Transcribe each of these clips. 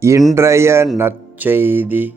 இன்றைய நற்செய்தி.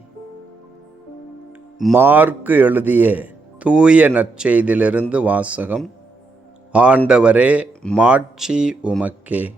மார்க்கு எழுதிய தூய நற்செய்தியிலிருந்து வாசகம் ஆண்டவரே மாட்சி உமக்கே.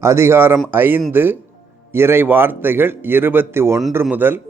அதிகாரம் ஐந்து இறை வார்த்தைகள் இருபத்தி ஒன்று முதல்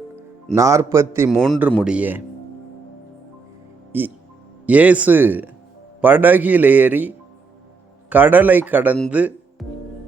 நாற்பத்தி மூன்று முடிய. இ- இயேசு படகிலேறி கடலை கடந்து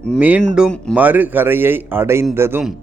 மீண்டும் மறுகரையை அடைந்ததும்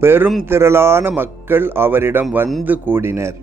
பெரும் திரளான மக்கள் அவரிடம் வந்து கூடினர்.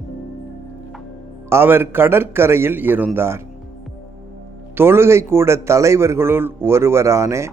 அவர் கடற்கரையில் இருந்தார். தொழுகை கூட தலைவர்களுள் ஒருவரான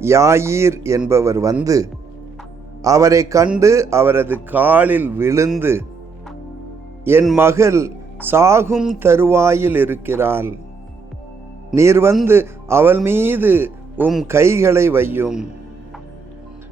யாயீர் என்பவர் வந்து அவரை கண்டு அவரது காலில் விழுந்து என் மகள் சாகும் தருவாயில் இருக்கிறாள். நீர் வந்து அவள் மீது உம் கைகளை வையும்.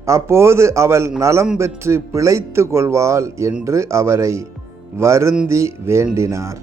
அப்போது அவள் நலம் பெற்று பிழைத்து கொள்வாள் என்று அவரை வருந்தி வேண்டினார்.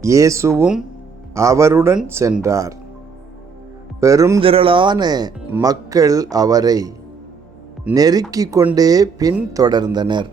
இயேசுவும் அவருடன் சென்றார். பெருந்திரளான மக்கள் அவரை நெருக்கிக் கொண்டே பின்தொடர்ந்தனர்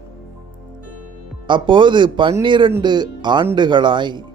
அப்போது பன்னிரண்டு ஆண்டுகளாய்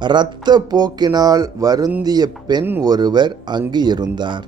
இரத்த போக்கினால் வருந்திய பெண் ஒருவர் அங்கு இருந்தார்.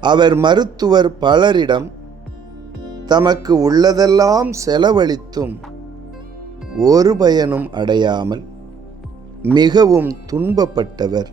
அவர் மருத்துவர் பலரிடம் தமக்கு உள்ளதெல்லாம் செலவழித்தும் ஒரு பயனும் அடையாமல் மிகவும் துன்பப்பட்டவர்.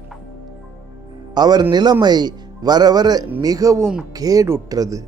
அவர் நிலைமை வரவர மிகவும் கேடுற்றது.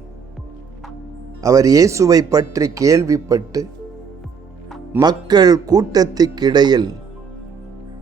அவர் இயேசுவை பற்றி கேள்விப்பட்டு மக்கள் கூட்டத்திற்கிடையில்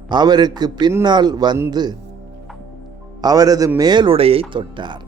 அவருக்கு பின்னால் வந்து அவரது மேலுடையை தொட்டார்.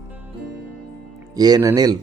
ஏனெனில்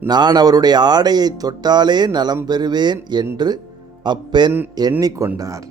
நான் அவருடைய ஆடையை தொட்டாலே நலம் பெறுவேன் என்று அப்பெண் எண்ணிக்கொண்டார்.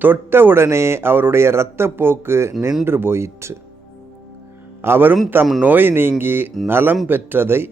தொட்டவுடனே அவருடைய இரத்தப்போக்கு நின்று போயிற்று. அவரும் தம் நோய் நீங்கி நலம் பெற்றதை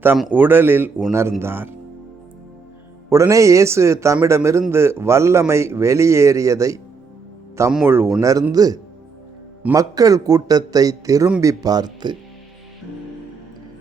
தம் உடலில் உணர்ந்தார். உடனே இயேசு தம்மிடமிருந்து வல்லமை வெளியேறியதை தம்முள் உணர்ந்து மக்கள் கூட்டத்தை திரும்பி பார்த்து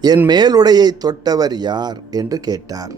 என் மேலுடையை தொட்டவர் யார்? என்று கேட்டார்.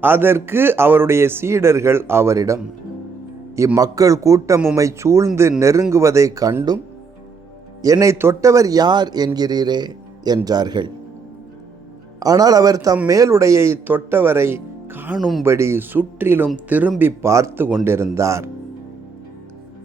அதற்கு அவருடைய சீடர்கள் அவரிடம் இம்மக்கள் கூட்டம் உம்மை சூழ்ந்து நெருங்குவதைக் கண்டும் என்னை தொட்டவர் யார் என்கிறீரே? என்றார்கள். ஆனால் அவர் தம் மேலுடையை தொட்டவரை காணும்படி சுற்றிலும் திரும்பி பார்த்து கொண்டிருந்தார்.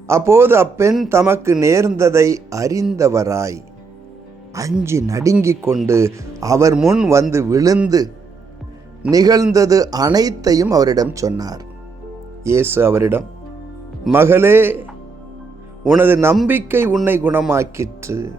அப்போது அப்பெண் தமக்கு நேர்ந்ததை அறிந்தவராய் அஞ்சி நடுங்கிக் கொண்டு அவர் முன் வந்து விழுந்து நிகழ்ந்தது அனைத்தையும் அவரிடம் சொன்னார். இயேசு அவரிடம் மகளே உனது நம்பிக்கை உன்னை குணமாக்கிற்று.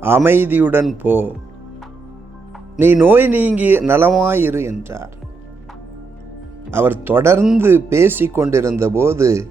அமைதியுடன் போ. நீ நோய் நீங்கி நலமாயிரு என்றார். அவர் தொடர்ந்து பேசி கொண்டிருந்தபோது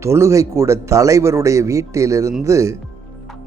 தொழுகை கூட தலைவருடைய வீட்டிலிருந்து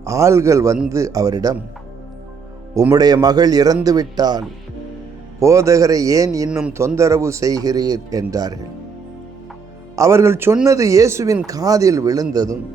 ஆள்கள் வந்து அவரிடம் உம்முடைய மகள் இறந்துவிட்டால் போதகரை ஏன் இன்னும் தொந்தரவு செய்கிறீர்? என்றார்கள். அவர்கள் சொன்னது இயேசுவின் காதில் விழுந்ததும்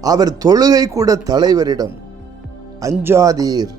அவர் தொழுகை கூட தலைவரிடம் அஞ்சாதீர்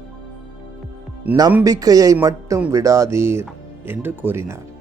நம்பிக்கையை மட்டும் விடாதீர் என்று கூறினார்.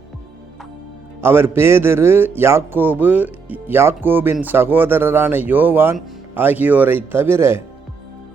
அவர் பேதுரு யாக்கோபு யாக்கோபின் சகோதரரான யோவான் ஆகியோரை தவிர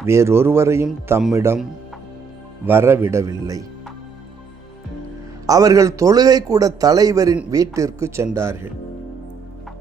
வேறொருவரையும் தம்மிடம் வரவிடவில்லை. அவர்கள் தொழுகை கூட தலைவரின் வீட்டிற்கு சென்றார்கள்.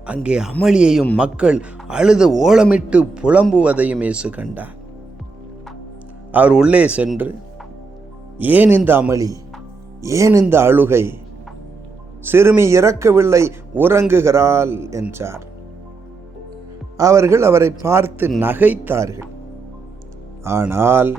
அங்கே அமளியையும் மக்கள் அழுது ஓலமிட்டு புலம்புவதையும் இயேசு கண்டார். அவர் உள்ளே சென்று ஏன் இந்த அமளி? ஏன் இந்த அழுகை? சிறுமி இறக்கவில்லை உறங்குகிறாள் என்றார். அவர்கள் அவரை பார்த்து நகைத்தார்கள். ஆனால்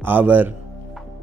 அவர்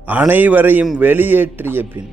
அனைவரையும் வெளியேற்றிய பின்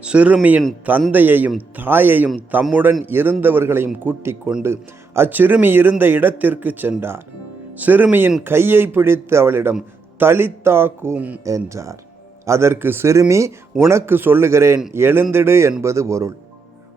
சிறுமியின் தந்தையையும் தாயையும் தம்முடன் இருந்தவர்களையும் கூட்டிக் கொண்டு அச்சிறுமி இருந்த இடத்திற்கு சென்றார். சிறுமியின் கையை பிடித்து அவளிடம் தளித்தாக்கும் என்றார். அதற்கு சிறுமி உனக்கு சொல்லுகிறேன் எழுந்திடு என்பது பொருள்.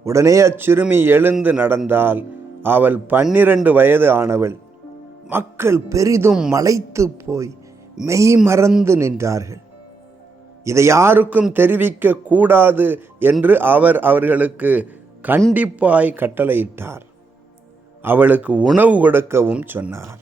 உடனே அச்சிறுமி எழுந்து நடந்தால் அவள் பன்னிரண்டு வயது ஆனவள். மக்கள் பெரிதும் மலைத்து போய் மெய் மறந்து நின்றார்கள். இதை யாருக்கும் தெரிவிக்க கூடாது என்று அவர் அவர்களுக்கு கண்டிப்பாய் கட்டளையிட்டார். அவளுக்கு உணவு கொடுக்கவும் சொன்னார்.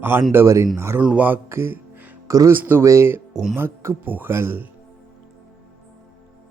ஆண்டவரின் அருள்வாக்கு கிறிஸ்துவே உமக்கு புகழ்.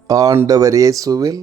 ஆண்டவர் இயேசுவில்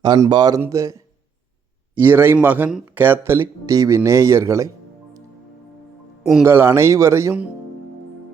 அன்பார்ந்த இறைமகன் கேத்தலிக் டிவி நேயர்களை உங்கள் அனைவரையும்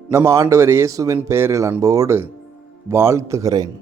நம் ஆண்டவர் இயேசுவின் பெயரில் அன்போடு வாழ்த்துகிறேன்.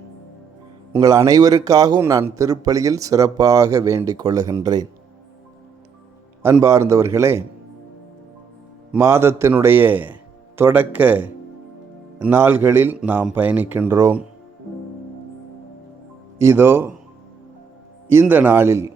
உங்கள் அனைவருக்காகவும் நான் திருப்பலியில் சிறப்பாக வேண்டிக் கொள்ளுகின்றேன். அன்பார்ந்தவர்களே மாதத்தினுடைய தொடக்க நாள்களில் நாம் பயணிக்கின்றோம். இதோ இந்த நாளில்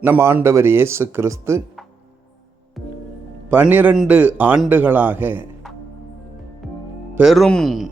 நம் ஆண்டவர் இயேசு கிறிஸ்து பன்னிரண்டு ஆண்டுகளாக பெரும்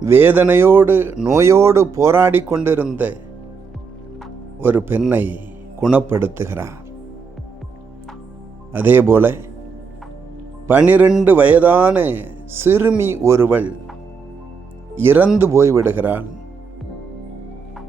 வேதனையோடு நோயோடு போராடி கொண்டிருந்த ஒரு பெண்ணை குணப்படுத்துகிறார். அதேபோல பன்னிரண்டு வயதான சிறுமி ஒருவள் இறந்து போய்விடுகிறாள்.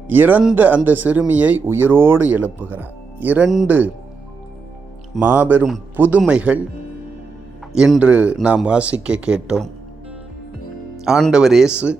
இறந்த அந்த சிறுமியை உயிரோடு எழுப்புகிறார். இரண்டு மாபெரும் புதுமைகள் என்று நாம் வாசிக்க கேட்டோம். ஆண்டவர் இயேசு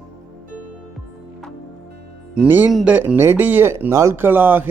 நீண்ட நெடிய நாட்களாக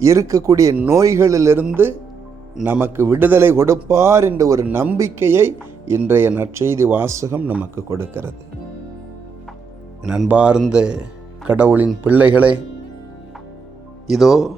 இருக்கக்கூடிய நோய்களிலிருந்து நமக்கு விடுதலை கொடுப்பார் என்ற ஒரு நம்பிக்கையை இன்றைய நற்செய்தி வாசகம் நமக்கு கொடுக்கிறது. நண்பார்ந்த கடவுளின் பிள்ளைகளே இதோ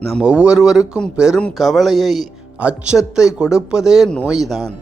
நாம் ஒவ்வொருவருக்கும் பெரும் கவலையை அச்சத்தை கொடுப்பதே நோய்தான்.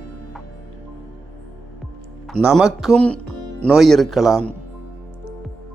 நமக்கும் நோய் இருக்கலாம்.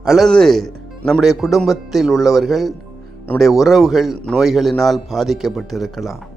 அல்லது நம்முடைய குடும்பத்தில் உள்ளவர்கள் நம்முடைய உறவுகள் நோய்களினால் பாதிக்கப்பட்டிருக்கலாம்.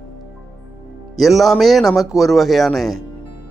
எல்லாமே நமக்கு ஒரு வகையான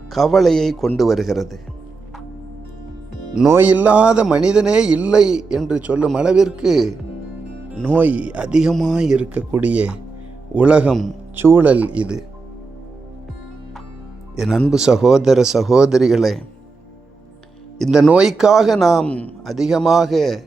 கவலையை கொண்டு வருகிறது. நோய் இல்லாத மனிதனே இல்லை என்று சொல்லும் அளவிற்கு நோய் அதிகமாக இருக்கக்கூடிய உலகம் சூழல் இது. என் அன்பு சகோதர சகோதரிகளே இந்த நோய்க்காக நாம் அதிகமாக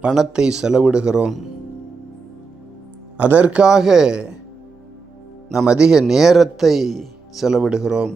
பணத்தை செலவிடுகிறோம். அதற்காக நாம் அதிக நேரத்தை செலவிடுகிறோம்.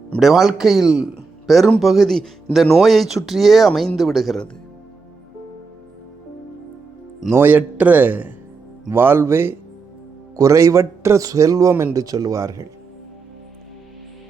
நம்முடைய வாழ்க்கையில் பெரும் பகுதி இந்த நோயை சுற்றியே அமைந்து விடுகிறது. நோயற்ற வாழ்வே குறைவற்ற செல்வம் என்று சொல்லுவார்கள்.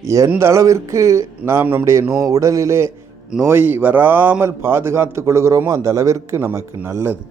எந்த அளவிற்கு நாம் நம்முடைய நோ உடலிலே நோய் வராமல் பாதுகாத்து கொள்கிறோமோ அந்த அளவிற்கு நமக்கு நல்லது.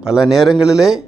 பல நேரங்களிலே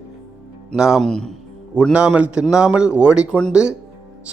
நாம் உண்ணாமல் தின்னாமல் ஓடிக்கொண்டு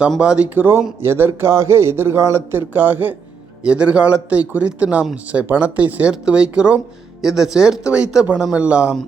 சம்பாதிக்கிறோம். எதற்காக? எதிர்காலத்திற்காக. எதிர்காலத்தை குறித்து நாம் பணத்தை சேர்த்து வைக்கிறோம். இந்த சேர்த்து வைத்த பணமெல்லாம்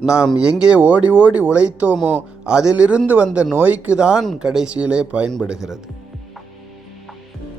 நாம் எங்கே ஓடி ஓடி உழைத்தோமோ அதிலிருந்து வந்த நோய்க்கு தான் கடைசியிலே பயன்படுகிறது.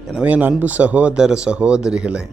எனவே என் அன்பு சகோதர சகோதரிகளே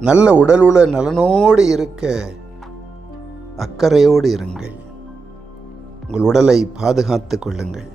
நல்ல உடலுள்ள நலனோடு இருக்க அக்கறையோடு இருங்கள். உங்கள் உடலை பாதுகாத்து கொள்ளுங்கள்.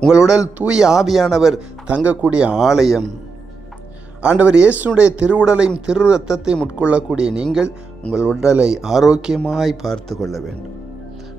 உங்கள் உடல் தூய ஆவியானவர் தங்கக்கூடிய ஆலயம். ஆண்டவர் இயேசுடைய திருவுடலையும் திரு ரத்தத்தையும் உட்கொள்ளக்கூடிய நீங்கள் உங்கள் உடலை ஆரோக்கியமாய் பார்த்து கொள்ள வேண்டும்.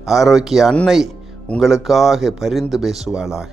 ஆரோக்கிய அன்னை உங்களுக்காக பரிந்து பேசுவாளாக.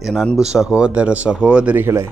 என் அன்பு சகோதர சகோதரிகளை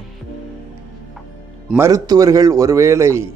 மருத்துவர்கள் ஒருவேளை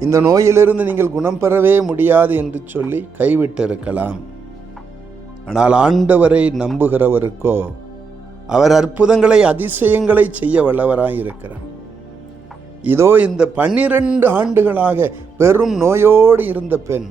இந்த நோயிலிருந்து நீங்கள் குணம் பெறவே முடியாது என்று சொல்லி கைவிட்டிருக்கலாம். ஆனால் ஆண்டவரை நம்புகிறவருக்கோ அவர் அற்புதங்களை அதிசயங்களை செய்ய வல்லவராக இருக்கிறார். இதோ இந்த பன்னிரண்டு ஆண்டுகளாக பெரும் நோயோடு இருந்த பெண்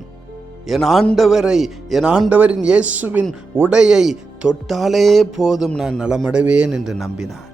என் ஆண்டவரை என் ஆண்டவரின் இயேசுவின் உடையை தொட்டாலே போதும் நான் நலமடைவேன் என்று நம்பினார்.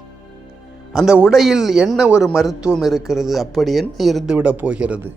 அந்த உடையில் என்ன ஒரு மருத்துவம் இருக்கிறது? அப்படி என்ன இருந்துவிடப் போகிறது?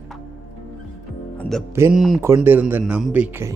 அந்த பெண் கொண்டிருந்த நம்பிக்கை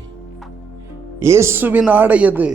இயேசுவின் ஆடையது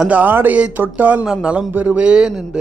அந்த ஆடையை தொட்டால் நான் நலம் பெறுவேன் என்ற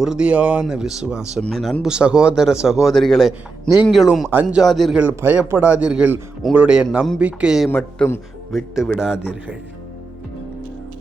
உறுதியான விசுவாசம். என் அன்பு சகோதர சகோதரிகளை நீங்களும் அஞ்சாதீர்கள் பயப்படாதீர்கள் உங்களுடைய நம்பிக்கையை மட்டும் விட்டு விடாதீர்கள்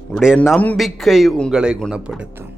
உங்களுடைய நம்பிக்கை உங்களை குணப்படுத்தும்.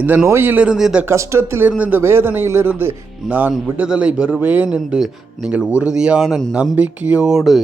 இந்த நோயிலிருந்து இந்த கஷ்டத்திலிருந்து இந்த வேதனையிலிருந்து நான் விடுதலை பெறுவேன் என்று நீங்கள் உறுதியான நம்பிக்கையோடு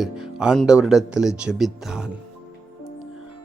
ஆண்டவரிடத்தில் ஜெபித்தால்.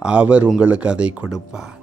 அவர் உங்களுக்கு அதை கொடுப்பார்.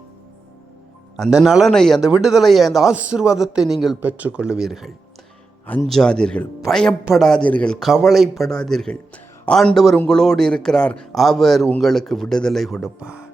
அந்த நலனை அந்த விடுதலையை அந்த ஆசீர்வாதத்தை நீங்கள் பெற்றுக்கொள்வீர்கள் அஞ்சாதீர்கள் பயப்படாதீர்கள் கவலைப்படாதீர்கள். ஆண்டவர் உங்களோடு இருக்கிறார் அவர் உங்களுக்கு விடுதலை கொடுப்பார்.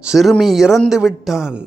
சிறுமி இறந்து விட்டால்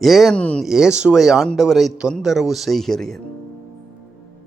ஏன் இயேசுவை ஆண்டவரை தொந்தரவு செய்கிறேன்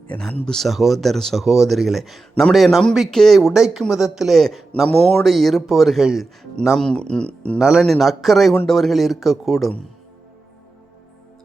என் அன்பு சகோதர சகோதரிகளே நம்முடைய நம்பிக்கையை உடைக்கும் விதத்திலே நம்மோடு இருப்பவர்கள் நம் நலனின் அக்கறை கொண்டவர்கள் இருக்கக்கூடும்.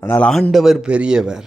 ஆனால் ஆண்டவர் பெரியவர்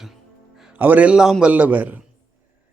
அவர் எல்லாம் வல்லவர்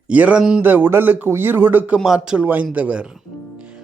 இறந்த உடலுக்கு உயிர் கொடுக்கும் ஆற்றல் வாய்ந்தவர்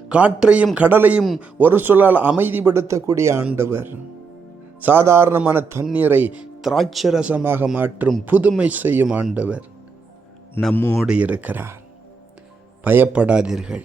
காற்றையும் கடலையும் ஒரு சொல்லால் அமைதிப்படுத்தக்கூடிய ஆண்டவர். சாதாரணமான தண்ணீரை திராட்சரசமாக மாற்றும் புதுமை செய்யும் ஆண்டவர். நம்மோடு இருக்கிறார். பயப்படாதீர்கள்.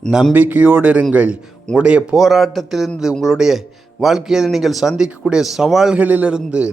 நம்பிக்கையோடு இருங்கள். உங்களுடைய போராட்டத்திலிருந்து உங்களுடைய வாழ்க்கையில் நீங்கள் சந்திக்கக்கூடிய சவால்களிலிருந்து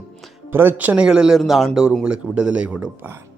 பிரச்சனைகளிலிருந்து ஆண்டவர் உங்களுக்கு விடுதலை கொடுப்பார்.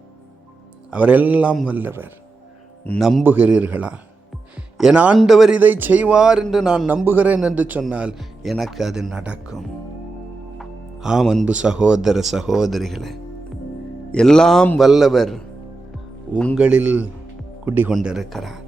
அவர் எல்லாம் வல்லவர். நம்புகிறீர்களா? என் ஆண்டவர் இதை செய்வார் என்று நான் நம்புகிறேன் என்று சொன்னால் எனக்கு அது நடக்கும். ஆம் அன்பு சகோதர சகோதரிகளே. எல்லாம் வல்லவர். உங்களில் குடிகொண்டிருக்கிறார்.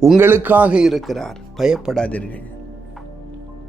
உங்களுக்காக இருக்கிறார். பயப்படாதீர்கள்.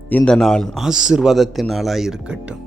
இந்த நாள் ஆசிர்வாதத்தின் நாளாக இருக்கட்டும்.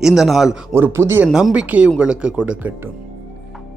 இந்த நாள் ஒரு புதிய நம்பிக்கையை உங்களுக்கு கொடுக்கட்டும்.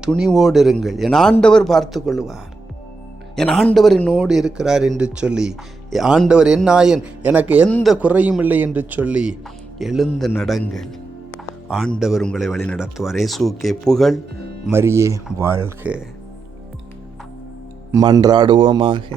துணிவோடு இருங்கள். என் ஆண்டவர் பார்த்து கொள்வார் என் ஆண்டவர் என்னோடு இருக்கிறார் என்று சொல்லி ஆண்டவர் என்னாயன் எனக்கு எந்த குறையும் இல்லை என்று சொல்லி எழுந்து நடங்கள். ஆண்டவர் உங்களை வழி நடத்துவார் இயேசுக்கே புகழ். மரியே வாழ்க. மன்றாடுவோமாக.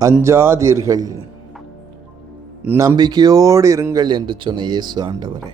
அஞ்சாதீர்கள். நம்பிக்கையோடு இருங்கள் என்று சொன்ன இயேசு ஆண்டவரே.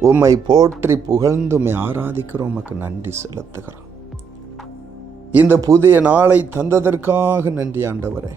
உம்மை போற்றி புகழ்ந்து உம்மை ஆராதிக்கிறோம். உமக்கு நன்றி செலுத்துகிறோம். இந்த புதிய நாளை தந்ததற்காக நன்றி ஆண்டவரே.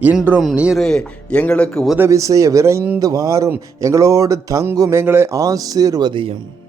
இன்றும் நீரே எங்களுக்கு உதவி செய்ய விரைந்து வாரும். எங்களோடு தங்கும் எங்களை ஆசீர்வதியும்.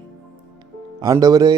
ஆண்டவரே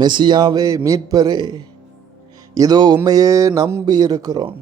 மெசியாவே மீட்பரே இதோ உண்மையே நம்பி இருக்கிறோம்.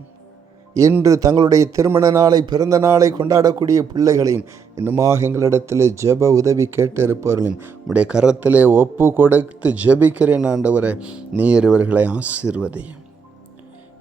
இன்று தங்களுடைய திருமண நாளை பிறந்த நாளை கொண்டாடக்கூடிய பிள்ளைகளையும் இன்னுமாக எங்களிடத்தில் ஜெப உதவி கேட்டு இருப்பவர்களையும் உடைய கரத்திலே ஒப்பு கொடுத்து ஜெபிக்கிறேன் ஆண்டவரே. நீர் இவர்களை ஆசீர்வதையும்.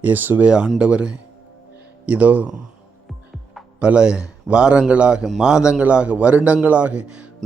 இயேசுவே ஆண்டவரே இதோ பல வாரங்களாக மாதங்களாக வருடங்களாக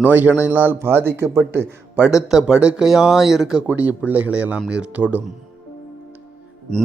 நோய்களினால் பாதிக்கப்பட்டு படுத்த படுக்கையாக இருக்கக்கூடிய பிள்ளைகளை எல்லாம் நீர் தொடும்.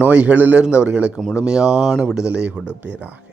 நோய்களிலிருந்து அவர்களுக்கு முழுமையான விடுதலை கொடுப்பீராக.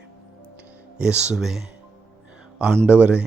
இயேசுவே ஆண்டவரே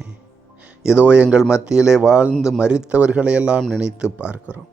இதோ எங்கள் மத்தியிலே வாழ்ந்து மறித்தவர்களையெல்லாம் நினைத்து பார்க்கிறோம்.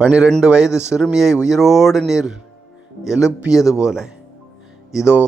பனிரெண்டு வயது சிறுமியை உயிரோடு நீர் எழுப்பியது போல இதோ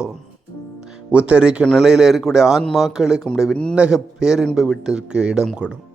உத்தரிக்க நிலையில் இருக்கக்கூடிய ஆன்மாக்களுக்கு உடைய விண்ணக பேரின்ப வீட்டிற்கு இடம் கொடும்.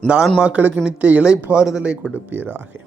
இந்த ஆன்மாக்களுக்கு நித்திய இலைப்பாறுதலை கொடுப்பீராக.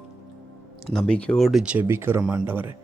நம்பிக்கையோடு ஜெபிக்கிறோம் ஆண்டவரே.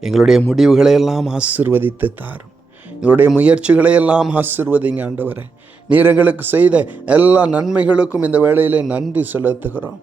எங்களுடைய முடிவுகளை எல்லாம் ஆசிர்வதித்து தாரும். எங்களுடைய முயற்சிகளை எல்லாம் ஆசிர்வதிங்க ஆண்டவரே. நீர் எங்களுக்கு செய்த எல்லா நன்மைகளுக்கும் இந்த வேளையிலே நன்றி செலுத்துகிறோம்.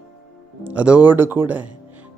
அதோடு கூட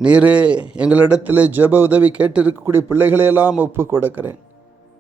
நீரே எங்களிடத்தில் ஜெப உதவி கேட்டிருக்கக்கூடிய பிள்ளைகளையெல்லாம் ஒப்பு கொடுக்கிறேன்.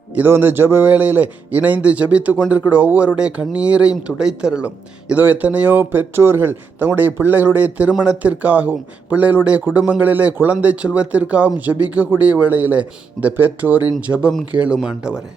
இதோ இந்த ஜெப வேளையில் இணைந்து ஜெபித்து கொண்டிருக்கிற ஒவ்வொருடைய கண்ணீரையும் துடைத்தருளும். இதோ எத்தனையோ பெற்றோர்கள் தங்களுடைய பிள்ளைகளுடைய திருமணத்திற்காகவும் பிள்ளைகளுடைய குடும்பங்களிலே குழந்தை செல்வத்திற்காகவும் ஜெபிக்கக்கூடிய வேளையில் இந்த பெற்றோரின் ஜெபம் கேளும் ஆண்டவரே.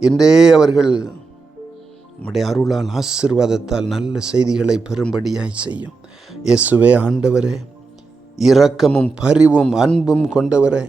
இன்றே அவர்கள் உம்முடைய அருளால் ஆசிர்வாதத்தால் நல்ல செய்திகளை பெறும்படியாய் செய்யும். இயேசுவே ஆண்டவரே இரக்கமும் பரிவும் அன்பும் கொண்டவரே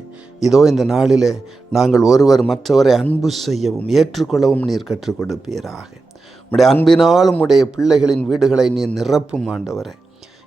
இதோ இந்த நாளிலே நாங்கள் ஒருவர் மற்றவரை அன்பு செய்யவும் ஏற்றுக்கொள்ளவும் நீர் கற்றுக் கொடுப்பீராக. உடைய அன்பினால் உடைய பிள்ளைகளின் வீடுகளை நீர் நிரப்பும் ஆண்டவரே.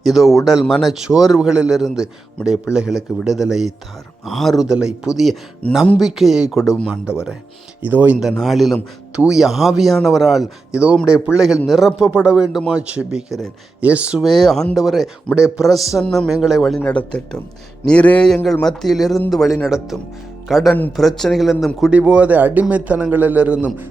இதோ உடல் மன சோர்வுகளிலிருந்து உடைய பிள்ளைகளுக்கு விடுதலை தாரும். ஆறுதலை புதிய நம்பிக்கையை கொடும் ஆண்டவரே. இதோ இந்த நாளிலும் தூய ஆவியானவரால் இதோ உடைய பிள்ளைகள் நிரப்பப்பட வேண்டுமா செபிக்கிறேன் இயேசுவே ஆண்டவரே உடைய பிரசன்னம் எங்களை வழிநடத்தட்டும். நீரே எங்கள் மத்தியிலிருந்து வழிநடத்தும். கடன் பிரச்சனைகளிலிருந்தும் குடிபோதை அடிமைத்தனங்களிலிருந்தும்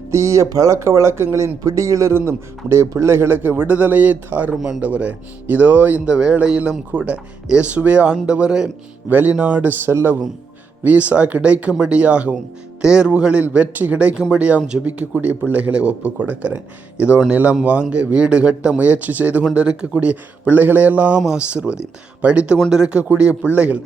தீய பழக்க வழக்கங்களின் பிடியிலிருந்தும் உடைய பிள்ளைகளுக்கு விடுதலையை தாரும் ஆண்டவரே. இதோ இந்த வேளையிலும் கூட இயேசுவே ஆண்டவரே வெளிநாடு செல்லவும். விசா கிடைக்கும்படியாகவும் தேர்வுகளில் வெற்றி கிடைக்கும்படியாகவும் ஜெபிக்கக்கூடிய பிள்ளைகளை ஒப்பு கொடுக்கிறேன். இதோ நிலம் வாங்க வீடு கட்ட முயற்சி செய்து கொண்டிருக்கக்கூடிய பிள்ளைகளை எல்லாம் ஆசிர்வதி படித்து கொண்டிருக்கக்கூடிய பிள்ளைகள்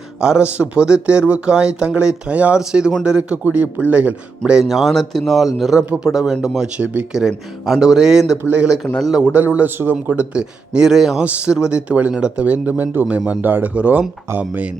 அரசு பொது தேர்வுக்காய் தங்களை தயார் செய்து கொண்டிருக்கக்கூடிய பிள்ளைகள் உடைய ஞானத்தினால் நிரப்பப்பட வேண்டுமா ஜெபிக்கிறேன். ஆண்டவரே இந்த பிள்ளைகளுக்கு நல்ல உடல் உள்ள சுகம் கொடுத்து நீரே ஆசிர்வதித்து வழி நடத்த வேண்டும் என்று உண்மை மன்றாடுகிறோம். ஆமேன்.